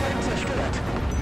Panzerschwert.